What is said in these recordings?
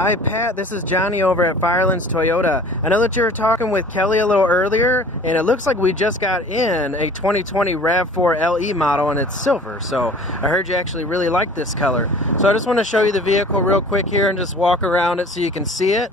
Hi, Pat. This is Johnny over at Firelands Toyota. I know that you were talking with Kellie a little earlier, and it looks like we just got in a 2020 RAV4 LE model, and it's silver. So I heard you actually really like this color. So I just want to show you the vehicle real quick here and just walk around it so you can see it.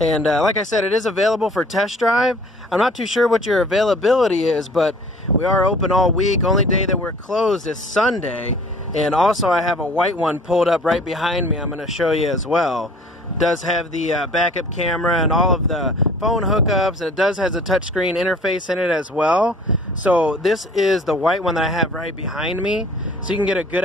And uh, like I said, it is available for test drive. I'm not too sure what your availability is, but we are open all week. Only day that we're closed is Sunday. And also I have a white one pulled up right behind me I'm going to show you as well. Does have the uh, backup camera and all of the phone hookups and it does has a touchscreen interface in it as well. So this is the white one that I have right behind me. So you can get a good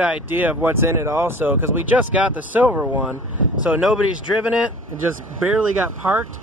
idea of what's in it also because we just got the silver one. So nobody's driven it. It just barely got parked.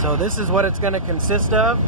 So this is what it's going to consist of.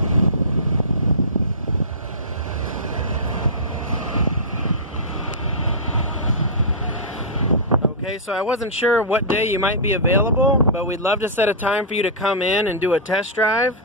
Okay, so I wasn't sure what day you might be available, but we'd love to set a time for you to come in and do a test drive.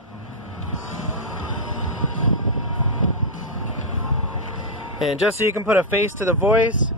And just so you can put a face to the voice,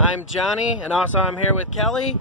I'm Johnny, and also I'm here with Kellie.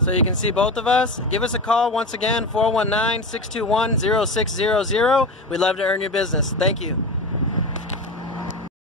So you can see both of us. Give us a call once again, 419 621 0600. We'd love to earn your business. Thank you.